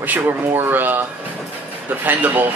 Wish it were more uh, dependable.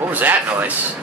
What was that noise?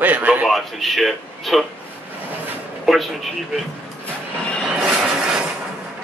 Wait a minute. Robots and shit. What's an achievement?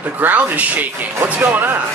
The ground is shaking. What's going on?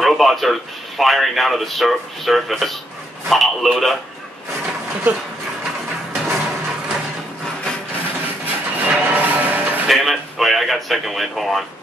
Robots are firing down to the sur- surface. Hot Loda. Damn it. Wait, I got second wind. Hold on.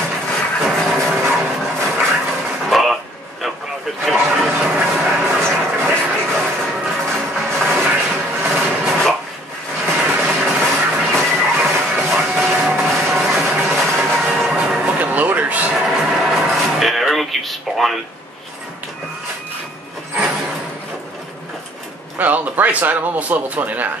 Well, on the bright side, I'm almost level 29.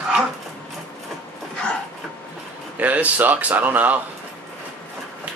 Yeah, this sucks. I don't know.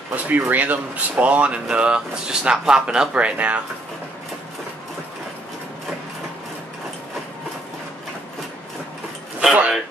Must be random spawn and uh, it's just not popping up right now.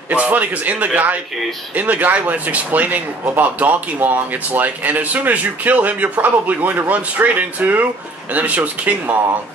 It's well, funny 'cause in the that's guide- In the guide, when it's explaining about Donkey Mong, it's like, and as soon as you kill him, you're probably going to run straight into, and then it shows King Mong.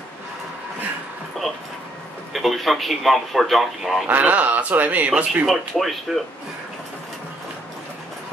Yeah, but we found King Mong before Donkey Mong. I know, that's what I mean. It must be Like twice too.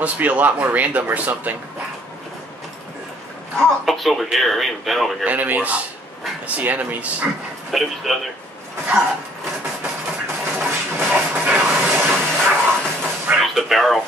Must be a lot more random or something. What's over here? We haven't been over here Enemies. before. I see enemies. Enemies down there. Use the barrel.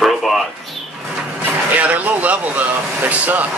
Robots. Yeah, they're low level though. They suck.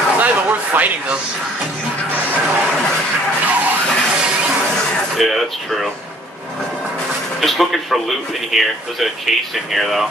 It's not even worth fighting them. Yeah, that's true. Just looking for loot in here. There's a case in here though.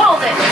Hold it!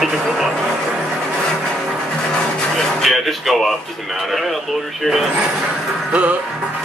Take a robot. Yeah, just go up. Doesn't matter. I matter. got loaders here now. Uh,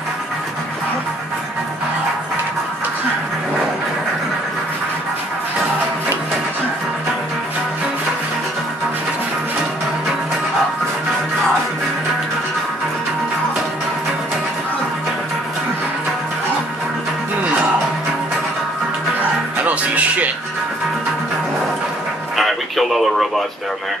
down there.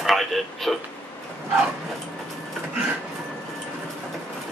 Or I did. So,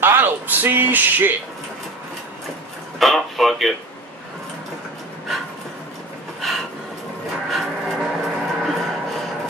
I don't see shit. oh, fuck it.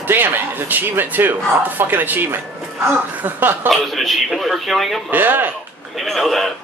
Damn it, an achievement too. What the fucking achievement? Oh, there's an achievement for killing him? Yeah. Oh, I didn't even know that.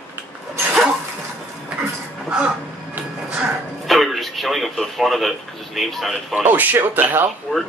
I thought we were just killing him for the fun of it name sounded funny. Oh shit, what the hell? Word.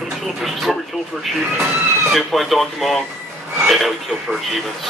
We killed for score, we killed for achievement. Can't find Donkey Kong. Yeah, we killed for achievements.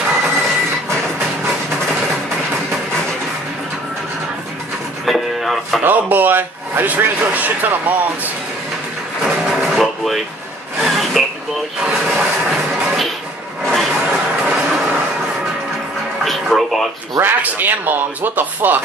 Eh, I don't know. Oh boy, I just ran into a shit ton of mongs. Lovely. Donkey bugs. Just robots. And Rakks and mongs, what the fuck?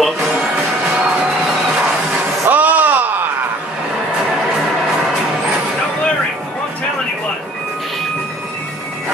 Bug. Ah! Don't worry, I won't tell anyone.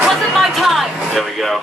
Wasn't my time! There we go.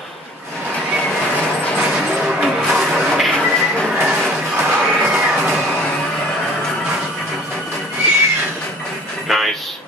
Nice.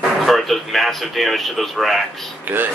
Card does massive damage to those rakks. Good.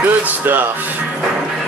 Good stuff.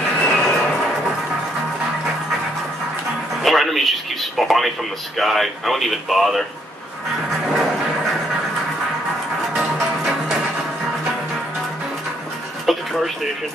spawning from the sky. I wouldn't even bother. At the car station.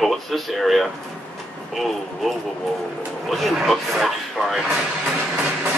Oh, what's this area? Whoa, whoa, whoa, whoa, whoa. What the fuck did I just find?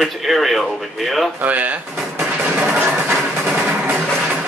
Area over here. Oh yeah.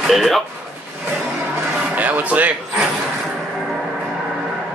Yep. Yeah. What's there?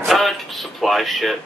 Uh, supply shit.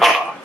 Ah.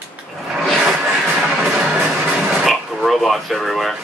Fuck, the robots everywhere.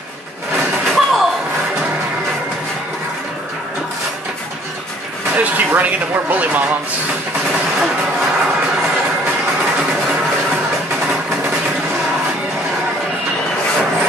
I just keep running into more bully mongs. Is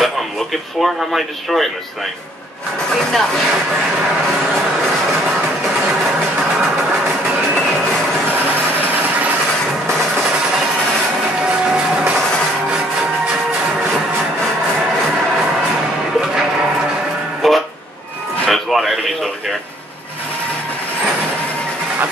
that what I'm looking for? How am I destroying this thing? Enough.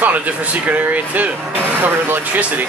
Found a different secret area too, covered with electricity.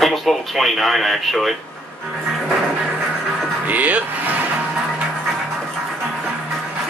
Almost level 29, actually. Yep.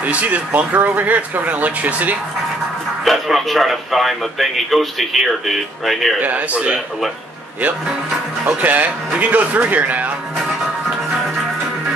You see this bunker over here? It's covered in electricity. That's what I'm trying to find. The thing, it goes to here, dude. Right here. Yeah, I That's see. that Yep. Okay, we can go through here now.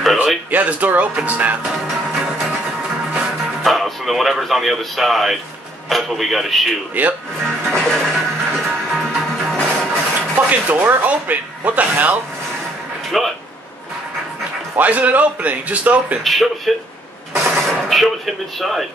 Really? Yeah, this door opens now. Oh, so then whatever's on the other side, that's what we gotta shoot. Yep. Fucking door open. What the hell? Shut. Why isn't it opening? Just open. With him. With him inside.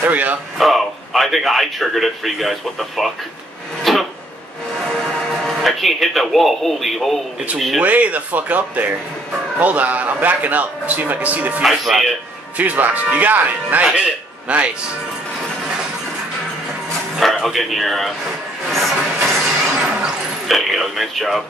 There we go. Oh, I think I triggered it for you guys. What the fuck? I can't hit that wall. Holy, holy It's shit. way the fuck up there. Hold on, I'm backing up. See if I can see the fuse I box. see it. Fuse box. You got it. Nice. hit it. Nice. Alright, I'll get in your, uh... There you go. Nice job.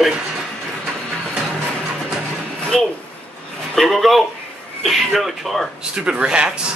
Hey. No. Go, go, go! Out of the car. Stupid rats.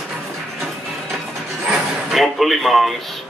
More bully mongs.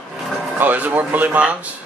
Oh, is it more bully mongs?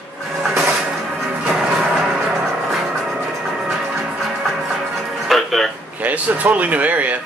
Right there. Okay, this is a totally new area.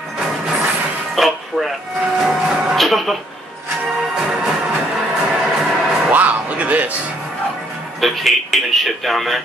Oh crap. Wow, look at this. The cave and shit down there.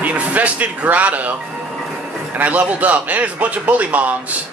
The infested grotto. And I leveled up. And there's a bunch of bully mongs.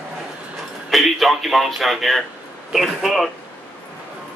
Maybe Donkey Mong's down here. Donkey Kong.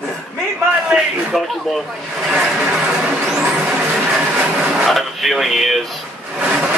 Meet my lady! Donkey Kong. I have a feeling he is.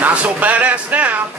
Not so badass now.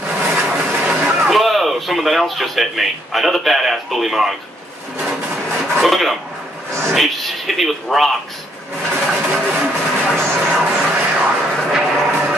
Whoa, someone else just hit me. Another badass bully mong. Look at him. He just hit me with rocks.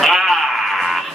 Ah!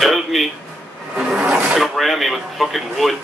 Help me. He's gonna ram me with fucking wood.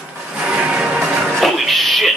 Holy shit.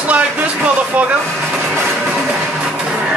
Slag this motherfucker.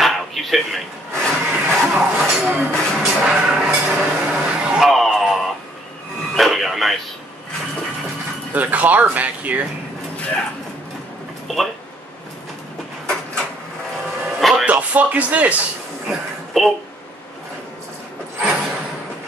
Ow, keeps hitting me. Aww. There we go, nice. There's a car back here. Yeah. What? What the fuck is this? Oh.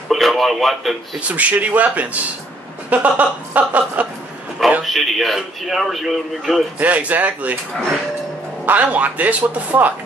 We Got a lot of weapons. It's some shitty weapons. Oh, shitty, yeah. 17 hours ago, that would have been good. Yeah, exactly. I don't want this. What the fuck?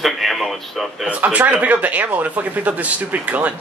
Some ammo and stuff there. I'm trying to pick up the ammo and I fucking picked up this stupid gun.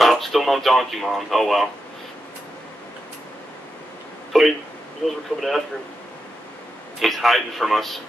Oh, still no Donkey Mong. Oh well. Oh, Wait, he knows we're coming after him. He's hiding from us.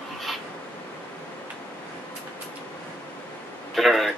Alright.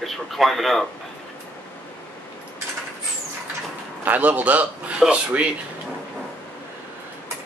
Guess we're climbing up. I leveled up. Oh. Sweet.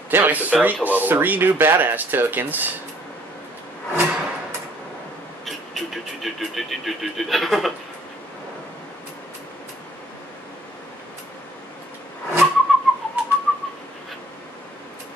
Damn, I got Just three, to level three new badass tokens.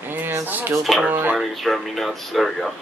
And skill point. climbing is driving me nuts. There we go.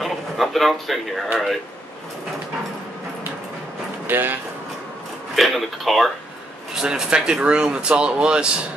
Oh, nothing else in here. Alright. Yeah. Been in the car. Just an infected room, that's all it was.